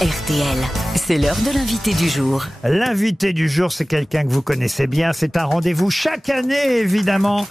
RTL. C'est l'heure de l'invité du jour. L'invité du jour, c'est quelqu'un que vous connaissez bien. C'est un rendez-vous chaque année, évidemment,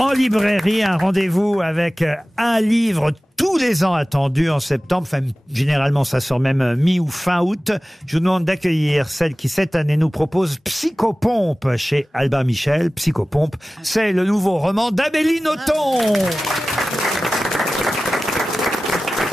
en librairie. Un rendez-vous avec euh, un livre tous les ans attendu en septembre. Enfin, généralement, ça sort même euh, mi ou fin août. Je vous demande d'accueillir celle qui, cette année, nous propose Psychopompe chez Albin Michel. Psychopompe, c'est le nouveau roman d'Amélie Nothomb.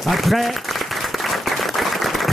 Après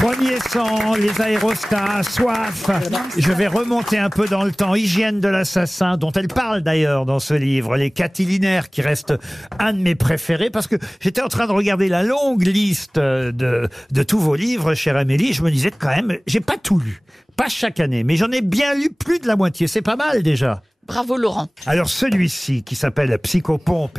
Premier sang, les aérostats, soif. Je vais remonter un peu dans le temps. Hygiène de l'assassin, dont elle parle d'ailleurs dans ce livre. Les catilinaires, qui reste un de mes préférés, parce que j'étais en train de regarder la longue liste de, de tous vos livres, chère Amélie. Je me disais quand même, j'ai pas tout lu. Pas chaque année, mais j'en ai bien lu plus de la moitié. C'est pas mal déjà. Bravo Laurent. Alors celui-ci qui s'appelle Psychopompe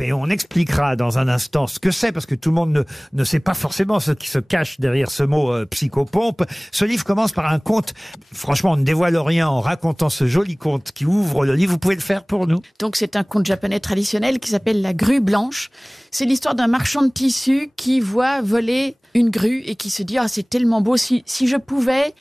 et on expliquera dans un instant ce que c'est parce que tout le monde ne, ne sait pas forcément ce qui se cache derrière ce mot euh, psychopompe. Ce livre commence par un conte. Franchement, on ne dévoile rien en racontant ce joli conte qui ouvre le livre. Vous pouvez le faire pour nous Donc c'est un conte japonais traditionnel qui s'appelle La grue blanche. C'est l'histoire d'un marchand de tissus qui voit voler une grue et qui se dit ah c'est tellement beau si si je pouvais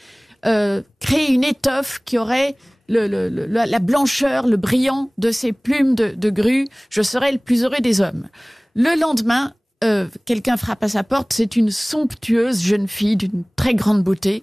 euh, créer une étoffe qui aurait la la blancheur, le brillant de ces plumes de, grue, je serais le plus heureux des hommes. Le lendemain, euh, quelqu'un frappe à sa porte. C'est une somptueuse jeune fille d'une très grande beauté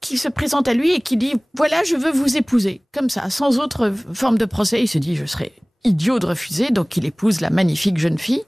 qui se présente à lui et qui dit voilà je veux vous épouser comme ça sans autre forme de procès il se dit je serais idiot de refuser donc il épouse la magnifique jeune fille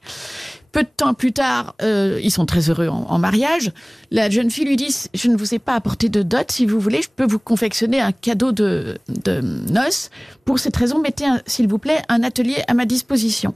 peu de temps plus tard euh, ils sont très heureux en, mariage. La jeune fille lui dit je ne vous ai pas apporté de dot si vous voulez je peux vous confectionner un cadeau de, de noces. Pour cette raison mettez s'il vous plaît un atelier à ma disposition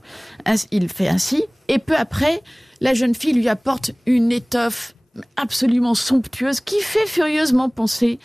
il fait ainsi et peu après la jeune fille lui apporte une étoffe absolument somptueuse qui fait furieusement penser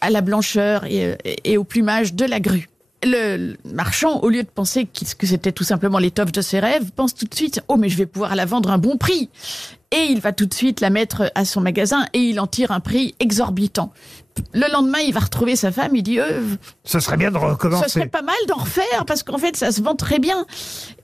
à la blancheur et au plumage de la grue. Le, marchand, au lieu de penser que c'était tout simplement l'étoffe de ses rêves, pense tout de suite Oh, mais je vais pouvoir la vendre à un bon prix. Et il va tout de suite la mettre à son magasin et il en tire un prix exorbitant. Le lendemain, il va retrouver sa femme. Il dit euh, Ce serait bien de recommencer. ce serait pas mal d'en refaire parce qu'en fait ça se vend très bien.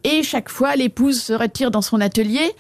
Et chaque fois l'épouse se retire dans son atelier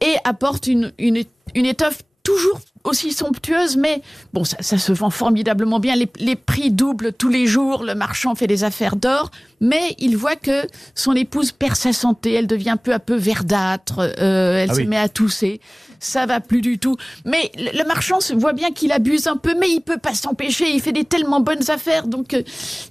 et apporte une, une, une étoffe toujours aussi somptueuse, mais bon, ça, ça se vend formidablement bien. Les, les prix doublent tous les jours. Le marchand fait des affaires d'or, mais il voit que son épouse perd sa santé. Elle devient peu à peu verdâtre. euh, elle Ah se oui. met à tousser. Ça va plus du tout. Mais le, le marchand se voit bien qu'il abuse un peu, mais il peut pas s'empêcher. Il fait des tellement bonnes affaires, donc euh,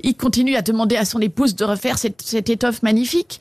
il continue à demander à son épouse de refaire cette, cette étoffe magnifique.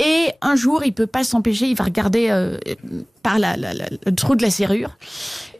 Et un jour, il peut pas s'empêcher, il va regarder euh, par la, la- la- le trou de la serrure.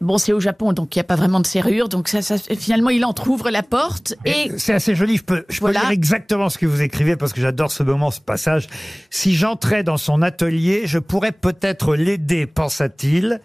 Bon, c'est au Japon, donc il n'y a pas vraiment de serrure, donc ça, ça, finalement, il entrouvre la porte et C'est assez joli. Je peux, je peux lire exactement ce que vous écrivez parce que j'adore ce moment, ce passage. Si j'entrais dans son atelier, je pourrais peut-être l'aider, pensa-t-il.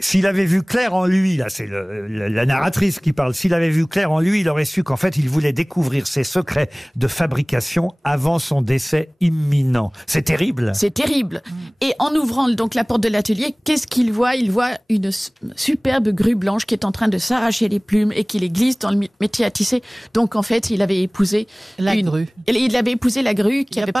S'il avait vu clair en lui, là c'est le- la, la narratrice qui parle, s'il avait vu clair en lui, il aurait su qu'en fait il voulait découvrir ses secrets de fabrication avant son décès imminent. C'est terrible. c'est terrible. Et en ouvrant donc la porte de l'atelier, qu'est-ce qu'il voit? Il voit une s- superbe grue blanche qui est en train de s'arracher les plumes et qui les glisse dans le mi- métier à tisser. Donc en fait, il avait épousé La une- grue. Il il avait épousé la grue qui Il y a avait pas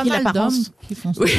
pris mal l'apparence. d'hommes qui font ça.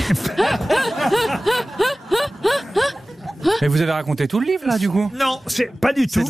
Oui. Mais vous avez raconté tout le livre là du coup Non, c'est pas du tout.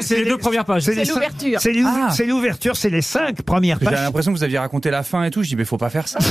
C'est les deux premières pages. C'est l'ouverture. C'est Ah. c'est l'ouverture, c'est les cinq premières J'avais pages. l'impression que vous aviez raconté la fin et tout. Je dis mais faut pas faire ça.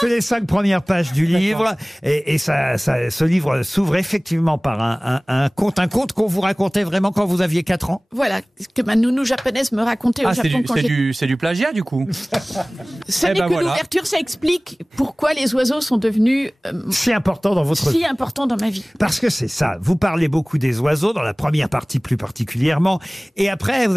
C'est les cinq premières pages du livre. Et, et ça, ça- ce livre s'ouvre effectivement par un, un, un conte, un conte qu'on vous racontait vraiment quand vous aviez 4 ans. Voilà, ce que ma nounou japonaise me racontait au Ah c'est Japon du, quand c'est j'étais du, c'est du plagiat du coup. Ce Eh n'est ben que voilà. l'ouverture, ça explique pourquoi les oiseaux sont devenus euh, Si important dans votre si importants dans ma vie. Parce que c'est ça. Vous parlez beaucoup des oiseaux, dans la première partie plus particulièrement. Et après, vous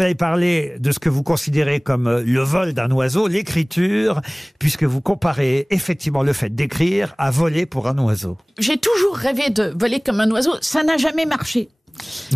allez parler de ce que vous considérez comme euh, le vol d'un oiseau, l'écriture, puisque vous comparez effectivement le fait d'écrire à voler pour un oiseau. J'ai toujours rêvé de voler comme un oiseau, ça n'a jamais marché.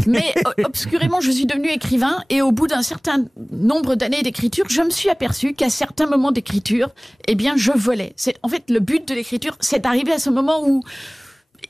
Mais euh, obscurément, je suis devenu écrivain et au bout d'un certain nombre d'années d'écriture, je me suis aperçu qu'à certains moments d'écriture, eh bien, je volais. C'est en fait le but de l'écriture, c'est d'arriver à ce moment où,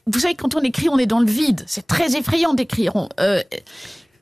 vous savez, quand on écrit, on est dans le vide. C'est très effrayant d'écrire. Euh,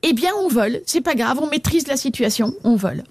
eh bien, on vole. C'est pas grave, on maîtrise la situation, on vole.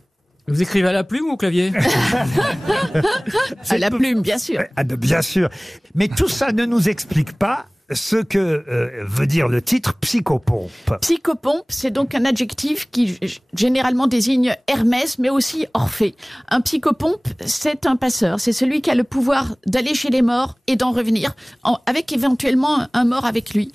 Vous écrivez à la plume ou au clavier À la plume, bien sûr. Ah, ben, bien sûr. Mais tout ça ne nous explique pas ce que euh, veut dire le titre psychopompe. Psychopompe, c'est donc un adjectif qui généralement désigne Hermès, mais aussi Orphée. Un psychopompe, c'est un passeur. C'est celui qui a le pouvoir d'aller chez les morts et d'en revenir, en- avec éventuellement un mort avec lui.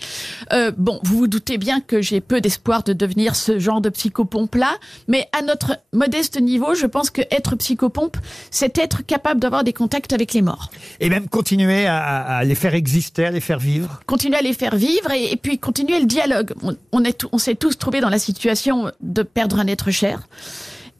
Euh, bon, vous vous doutez bien que j'ai peu d'espoir de devenir ce genre de psychopompe-là, mais à notre modeste niveau, je pense que être psychopompe, c'est être capable d'avoir des contacts avec les morts. Et même continuer à, à les faire exister, à les faire vivre. Continuer à les faire vivre et, puis continuer le dialogue. On, on est, on s'est tous trouvés dans la situation de perdre un être cher.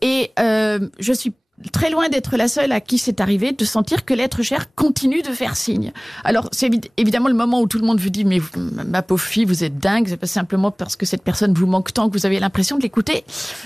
Et euh, je suis très loin d'être la seule à qui c'est arrivé de sentir que l'être cher continue de faire signe. Alors c'est évi- évidemment le moment où tout le monde vous dit mais ma pauvre fille vous êtes dingue, c'est pas simplement parce que cette personne vous manque tant que vous avez l'impression de l'écouter.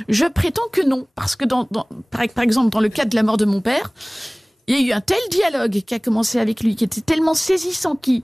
Je prétends que non parce que par, par exemple dans le cas de la mort de mon père, il y a eu un tel dialogue qui a commencé avec lui, qui était tellement saisissant, qui,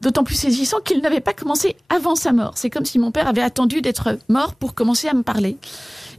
d'autant plus saisissant qu'il n'avait pas commencé avant sa mort. C'est comme si mon père avait attendu d'être mort pour commencer à me parler.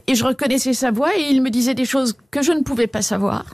Et je reconnaissais sa voix et il me disait des choses que je ne pouvais pas savoir.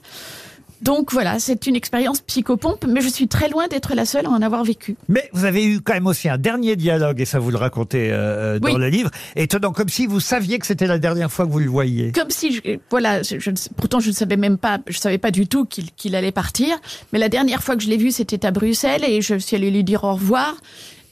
Donc voilà, c'est une expérience psychopompe, mais je suis très loin d'être la seule à en avoir vécu. Mais vous avez eu quand même aussi un dernier dialogue, et ça vous le racontez euh, dans Oui. le livre, étonnant, comme si vous saviez que c'était la dernière fois que vous le voyiez. Comme si, je, voilà, je, je ne sais- pourtant je ne savais même pas, je savais pas du tout qu'il qu'il allait partir. Mais la dernière fois que je l'ai vu, c'était à Bruxelles et je suis allée lui dire au revoir.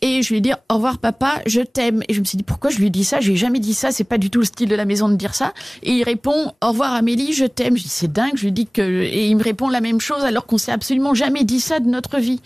Et je lui ai dit au revoir papa, je t'aime. Et je me suis dit pourquoi je lui dis ça? J'ai jamais dit ça, c'est pas du tout le style de la maison de dire ça. Et il répond au revoir Amélie, je t'aime. Je dis c'est dingue. Je lui dis que et il me répond la même chose alors qu'on s'est absolument jamais dit ça de notre vie.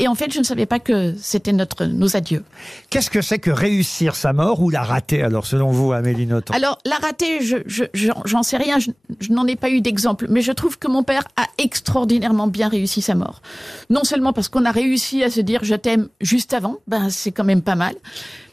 Et en fait, je ne savais pas que c'était notre nos adieux. Qu'est-ce que c'est que réussir sa mort ou la rater, alors, selon vous, Amélie Nothomb? Alors, la ratée, je, je, j'en- sais rien, je, je n'en ai pas eu d'exemple, mais je trouve que mon père a extraordinairement bien réussi sa mort. Non seulement parce qu'on a réussi à se dire je t'aime juste avant, ben c'est quand même pas mal,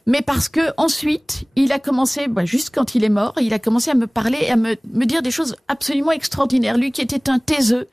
mais parce que ensuite, il a commencé, ben, juste quand il est mort, il a commencé à me parler à me, me dire des choses absolument extraordinaires. Lui qui était un taiseux,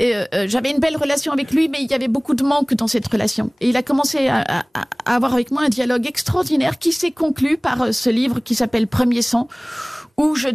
euh, euh, j'avais une belle relation avec lui, mais il y avait beaucoup de manque dans cette relation. Et il a commencé à avoir avec moi un dialogue extraordinaire qui s'est conclu par euh, ce livre qui s'appelle Premier sang, où je,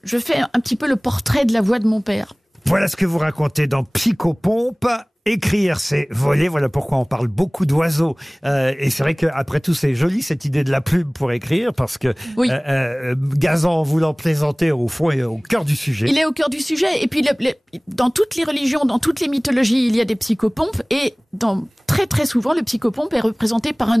je fais un petit peu le portrait de la voix de mon père. Voilà ce que vous racontez dans Psychopompe. Écrire, c'est voler. Voilà pourquoi on parle beaucoup d'oiseaux. Euh, et c'est vrai qu'après tout, c'est joli cette idée de la plume pour écrire, parce que Oui. euh, euh, Gazan, en voulant plaisanter, au fond, est au cœur du sujet. Il est au cœur du sujet. Et puis, le- le- dans toutes les religions, dans toutes les mythologies, il y a des psychopompes. Et dans, très, très souvent, le psychopompe est représenté par un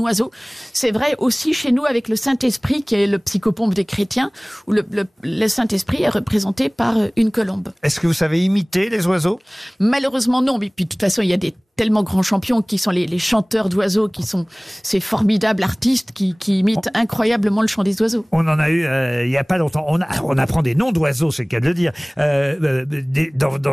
oiseau. C'est vrai aussi chez nous avec le Saint-Esprit, qui est le psychopompe des chrétiens, où le, le- le Saint-Esprit est représenté par euh, une colombe. Est-ce que vous savez imiter les oiseaux? Malheureusement, non. Mais puis, de toute façon, il y a des tellement grands champions qui sont les, les chanteurs d'oiseaux, qui sont ces formidables artistes qui, qui imitent incroyablement le chant des oiseaux. On en a eu euh, il y a pas longtemps. On, a- on apprend des noms d'oiseaux, c'est le cas de le dire. Euh, euh, des- dans, dans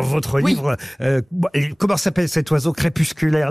votre Oui. livre, euh, comment s'appelle cet oiseau crépusculaire?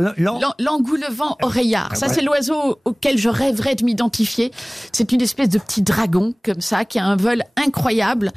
L'engoulevent oreillard. Ça, ouais. c'est l'oiseau auquel je rêverais de m'identifier. C'est une espèce de petit dragon, comme ça, qui a un vol incroyable.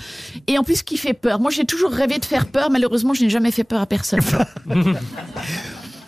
Et en plus, qui fait peur. Moi, j'ai toujours rêvé de faire peur. Malheureusement, je n'ai jamais fait peur à personne.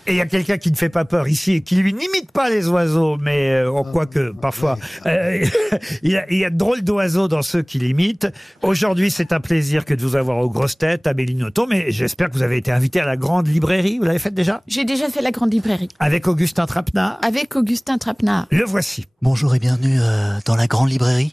Et il y a quelqu'un qui ne fait pas peur ici et qui lui n'imite pas les oiseaux, mais euh, on croit que parfois euh, il, y a, il y a de drôles d'oiseaux dans ceux qui l'imitent. Aujourd'hui, c'est un plaisir que de vous avoir aux grosses têtes, Amélie Nothomb, mais j'espère que vous avez été invité à la grande librairie. Vous l'avez faite déjà? J'ai déjà fait la grande librairie. avec Augustin Trapenard? Avec Augustin Trapenard. Le voici. Bonjour et bienvenue euh, dans la Grande Librairie,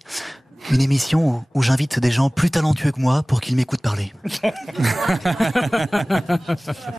une émission où, où j'invite des gens plus talentueux que moi pour qu'ils m'écoutent parler.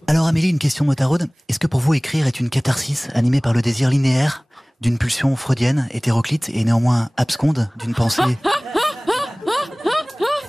Alors Amélie, une question motarode. Est-ce que pour vous écrire est une catharsis animée par le désir linéaire d'une pulsion freudienne, hétéroclite et néanmoins absconde d'une pensée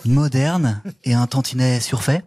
moderne et un tantinet surfait?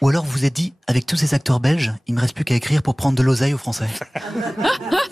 Ou alors vous vous êtes dit, avec tous ces acteurs belges, il me reste plus qu'à écrire pour prendre de l'oseille aux Français?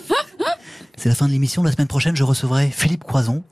c'est la fin de l'émission. La semaine prochaine, je recevrai Philippe Croison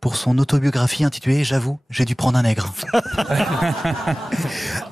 pour son autobiographie intitulée J'avoue, j'ai dû prendre un nègre.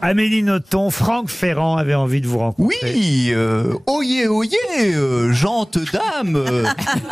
Amélie Nothomb, Franck Ferrand avait envie de vous rencontrer. Oui, euh, oyez, oyez, euh, jante dame euh,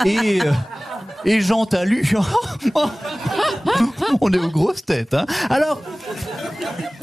et euh, et jante. On est aux grosses têtes. Hein. Alors,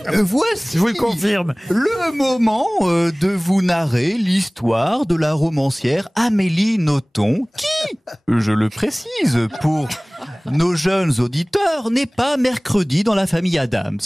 euh, voici Je vous le confirme. le moment de vous narrer l'histoire de la romancière Amélie Nothomb, qui, je le précise, pour nos jeunes auditeurs, n'est pas mercredi dans la famille Adams.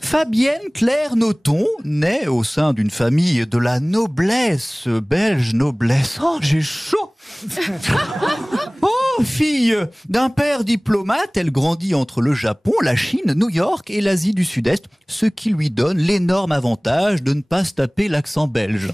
Fabienne Claire Noton naît au sein d'une famille de la noblesse belge noblesse. Oh, j'ai chaud. Oh, fille d'un père diplomate, elle grandit entre le Japon, la Chine, New York et l'Asie du Sud-Est, ce qui lui donne l'énorme avantage de ne pas se taper l'accent belge.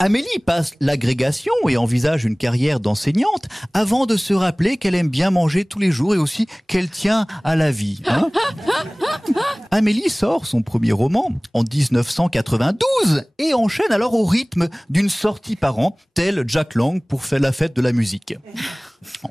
Amélie passe l'agrégation et envisage une carrière d'enseignante avant de se rappeler qu'elle aime bien manger tous les jours et aussi qu'elle tient à la vie. hein. Amélie sort son premier roman en 1992 et enchaîne alors au rythme d'une sortie par an, tel Jack Lang pour faire la fête de la musique.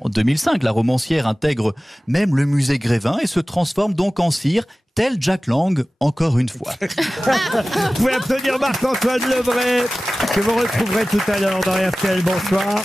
En 2005, la romancière intègre même le musée Grévin et se transforme donc en cire, tel Jack Lang encore une fois. Vous pouvez applaudir Marc-Antoine Lebray, que vous retrouverez tout à l'heure dans RTL. Bonsoir.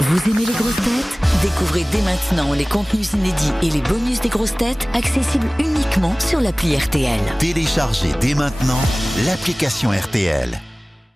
Vous aimez les grosses têtes? Découvrez dès maintenant les contenus inédits et les bonus des grosses têtes accessibles uniquement sur l'appli RTL. Téléchargez dès maintenant l'application RTL.